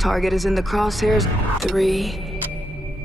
Target is in the crosshairs. Three,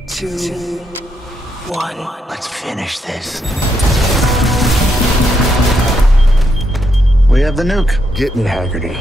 two, one. Let's finish this. We have the nuke. Get me Haggerty.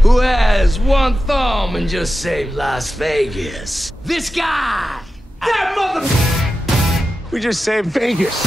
Who has one thumb and just saved Las Vegas? This guy! That mother... We just saved Vegas.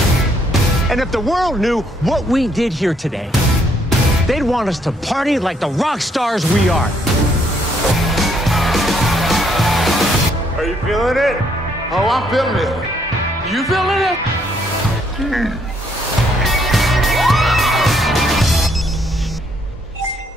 And if the world knew what we did here today, they'd want us to party like the rock stars we are. Are you feeling it? Oh, I'm feeling it. You feeling it?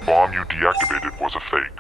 bomb you deactivated was a fake.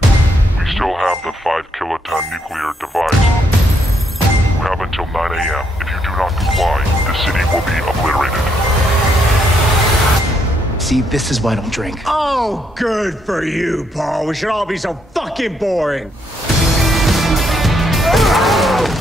We still have the 5 kiloton nuclear device. See, this is why I don't drink. Oh, good for you, Paul. We should all be so fucking boring.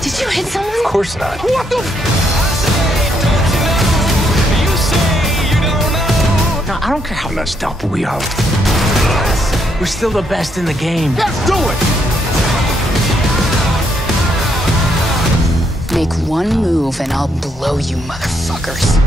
Did you hit someone? Of course not. What the? No, I don't care how messed up we are. We're still the best in the game. Let's do it. Make one move and I'll blow you motherfuckers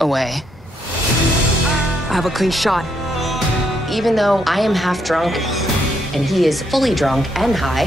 away. I have a clean shot. Even though I am half drunk and he is fully drunk and high,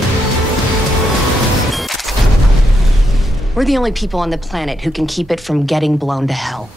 we're the only people on the planet who can keep it from getting blown to hell.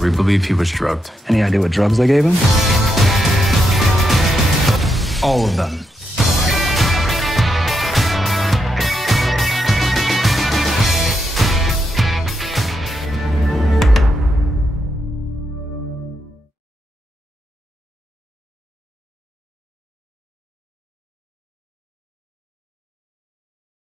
We believe he was drugged. Any idea what drugs they gave him? All of them.